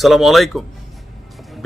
সালাম আলাইকুম।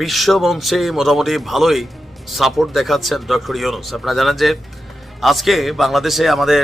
বিশ্ব মঞ্চে মোটামুটি ভালোই সাপোর্ট দেখাচ্ছেন ডক্টর ইউনুস। আপনারা জানেন যে আজকে বাংলাদেশে আমাদের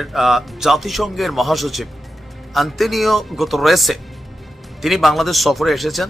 জাতিসংঘের মহাসচিব আন্তনিও গোতরেসে তিনি বাংলাদেশ সফরে এসেছেন।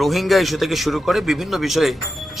রোহিঙ্গা ইস্যু থেকে শুরু করে বিভিন্ন বিষয়ে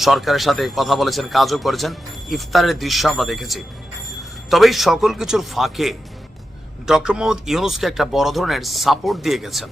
সরকারের সাথে কথা বলেছেন, কাজও করেছেন। ইফতারের দৃশ্য আমরা দেখেছি। তবে সকল কিছুর ফাঁকে ডক্টর মোহাম্মদ ইউনুসকে একটা বড় ধরনের সাপোর্ট দিয়ে গেছেন।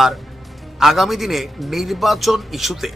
আর আগামী দিনে নির্বাচন ইস্যুতে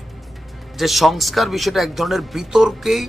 যে সংস্কার বিষয়টা এক ধরনের বিতর্কেই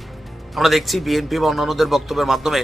আমরা দেখছি বিএনপি বা অন্যান্যদের বক্তব্যের মাধ্যমে।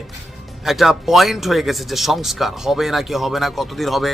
একটা পয়েন্ট হয়ে গেছে যে সংস্কার হবে নাকি হবে না, কতদিন হবে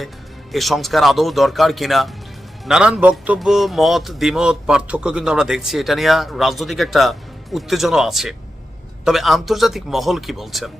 এই সংস্কার আদৌ দরকার কিনা? নানান বক্তব্য, মত, দ্বিমত, পার্থক্য কিন্তু আমরা দেখছি, এটা নিয়ে রাজনৈতিক একটা উত্তেজনা আছে। তবে আন্তর্জাতিক মহল কি বলছেন?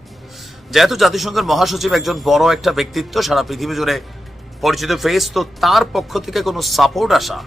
যেহেতু জাতিসংঘের মহাসচিব একজন বড় একটা ব্যক্তিত্ব, সারা পৃথিবী জুড়ে পরিচিত ফেস তো তার পক্ষ থেকে কোনো সাপোর্ট আসা,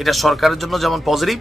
এটা সরকারের জন্য যেমন পজিটিভ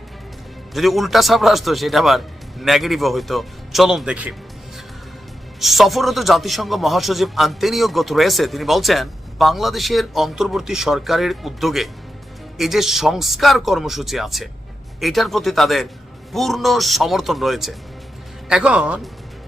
যদি উল্টা সাপোর্ট আসতো, সেটা আবার নেগেটিভও হইতো। চলুন দেখি। সফররত জাতিসংঘ মহাসচিব আন্তনিও গোতরেসে তিনি বলছেন, বাংলাদেশের অন্তর্বর্তী সরকারের উদ্যোগে এই যে সংস্কার কর্মসূচি আছে, এটার প্রতি তাদের পূর্ণ সমর্থন রয়েছে। এখন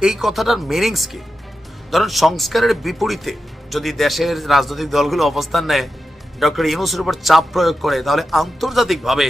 এই কথাটার মিনিংস কি? ধরুন, সংস্কারের বিপরীতে যদি দেশের রাজনৈতিক দলগুলো অবস্থান নেয়, ডক্টর ইউনুসের উপর চাপ প্রয়োগ করে, তাহলে আন্তর্জাতিকভাবে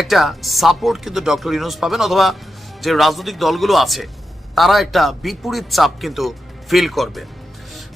একটা সাপোর্ট কিন্তু ডক্টর ইউনুস পাবেন, অথবা যে রাজনৈতিক দলগুলো আছে, তারা একটা বিপরীত চাপ কিন্তু ফিল করবে।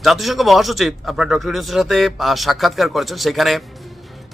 জাতিসংঘ মহাসচিব আপনার ডক্টর ইউনুসের সাথে সাক্ষাৎকার করেছেন, সেখানে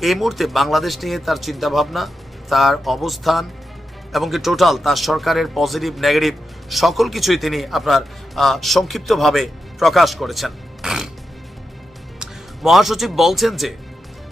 এই মুহূর্তে বাংলাদেশ নিয়ে তার চিন্তাভাবনা, তার অবস্থান, এবং কি টোটাল তার সরকারের পজিটিভ নেগেটিভ সকল কিছুই তিনি আপনার সংক্ষিপ্তভাবে প্রকাশ করেছেন। মহাসচিব বলছেন যে,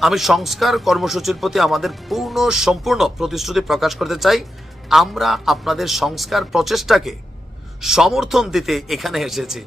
আমি সংস্কার কর্মসূচির প্রতি আমাদের পূর্ণ সম্পূর্ণ প্রতিশ্রুতি প্রকাশ করতে চাই। আমরা আপনাদের সংস্কার প্রচেষ্টাকে সমর্থন দিতে এখানে এসেছি।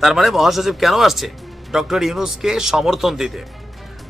তার মানে মহাসচিব কেন আসছে? ডক্টর ইউনুসকে সমর্থন দিতে।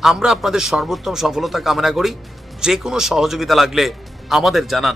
আমরা আপনাদের সর্বোত্তম সফলতা কামনা করি। যে কোনো সহযোগিতা লাগলে আমাদের জানান।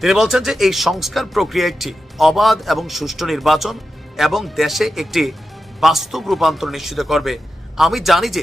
তিনি বলছেন যে, এই সংস্কার প্রক্রিয়া একটি অবাধ এবং সুষ্ঠু নির্বাচন এবং দেশে একটি বাস্তব রূপান্তর নিশ্চিত করবে আমি জানি যে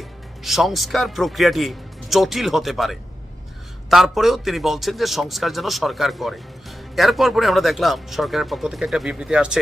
সংস্কার প্রক্রিয়াটি জটিল হতে পারে। তারপরেও তিনি বলছেন যে সংস্কার যেন সরকার করে। এরপর পরে আমরা দেখলাম সরকারের পক্ষ থেকে একটা বিবৃতি আসছে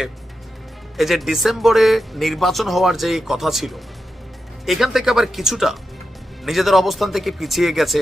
এই যে ডিসেম্বরে নির্বাচন হওয়ার যে কথা ছিল, এখান থেকে আবার কিছুটা নিজেদের অবস্থান থেকে পিছিয়ে গেছে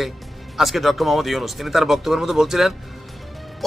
আজকে ডক্টর মোহাম্মদ ইউনুস। তিনি তার বক্তব্যের মধ্যে বলছিলেন,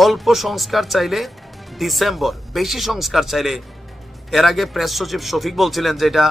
অল্প সংস্কার চাইলে ডিসেম্বর, বেশি সংস্কার চাইলে এর আগে প্রেস সচিব শফিক বলছিলেন যে এটা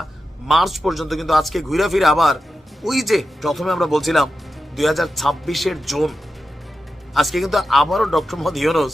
মার্চ পর্যন্ত কিন্তু আজকে ঘুরে ফিরে আবার ওই যে প্রথমে আমরা বলছিলাম দুই হাজার ছাব্বিশের জুন। আজকে কিন্তু আবারও ডক্টর মোহাম্মদ ইউনুস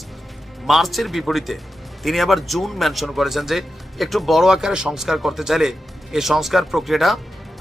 মার্চের বিপরীতে। তিনি আবার জুন মেনশন করেছেন যে একটু বড় আকারে সংস্কার করতে চাইলে এই সংস্কার প্রক্রিয়াটা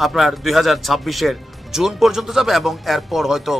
আপনার দুই হাজার ছাব্বিশের জুন পর্যন্ত যাবে এবং এরপর হয়তো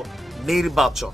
নির্বাচন।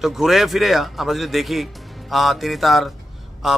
তো ঘুরে ফিরে আমরা যদি দেখি তিনি তার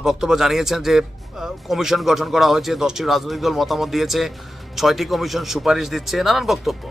বক্তব্য জানিয়েছেন যে কমিশন গঠন করা হয়েছে, দশটি রাজনৈতিক দল মতামত দিয়েছে ছয়টি কমিশন সুপারিশ দিচ্ছে নানান বক্তব্য।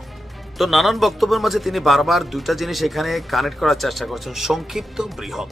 তো নানান বক্তব্যের মাঝে তিনি বারবার দুইটা জিনিস এখানে কানেক্ট করার চেষ্টা করছেন, সংক্ষিপ্ত বৃহৎ।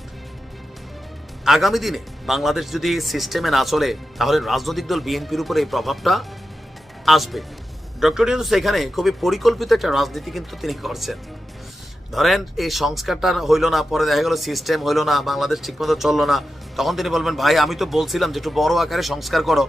আগামী দিনে বাংলাদেশ যদি সিস্টেমে না চলে, তাহলে রাজনৈতিক দল বিএনপির উপর এই প্রভাবটা আসবে। ডক্টর ইউনুস এখানে খুবই পরিকল্পিত একটা রাজনীতি কিন্তু তিনি করছেন। ধরেন, এই সংস্কারটা হইল না, পরে দেখা গেল সিস্টেম হইল না, বাংলাদেশ ঠিকমতো চলল না, তখন তিনি বলবেন, ভাই, আমি তো বলছিলাম যে একটু বড় আকারে সংস্কার করো।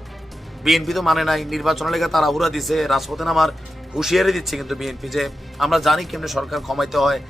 বিএনপি তো মানে নাই, নির্বাচনের লেগে তারা হুরা দিছে, রাজপথে নামার হুঁশিয়ারি দিচ্ছে কিন্তু বিএনপি যে আমরা জানি কেমনে সরকার ক্ষমাইতে হয়।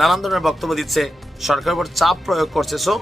নানান ধরনের বক্তব্য দিচ্ছে, সরকারের উপর চাপ প্রয়োগ করছে। সো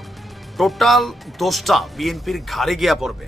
টোটাল দোষটা বিএনপির ঘাড়ে গিয়া পড়বে।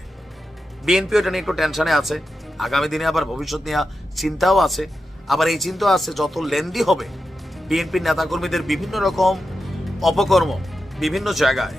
বিএনপি ওটা নিয়ে একটু টেনশনে আছে, আগামী দিনে আবার ভবিষ্যৎ নিয়ে চিন্তাও আছে। আবার এই চিন্তা আছে, যত লেন্দি হবে, বিএনপির নেতাকর্মীদের বিভিন্ন রকম অপকর্ম বিভিন্ন জায়গায়।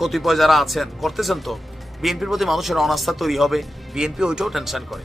কতিপয় যারা আছেন, করতেছেন তো বিএনপির প্রতি মানুষের অনাস্থা তৈরি হবে, বিএনপি ওইটাও টেনশন করে।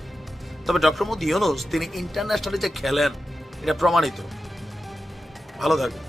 তবে ডক্টর মোদী ইউনুস, তিনি ইন্টারন্যাশনালি যে খেলেন, এটা প্রমাণিত। ভালো থাকবেন।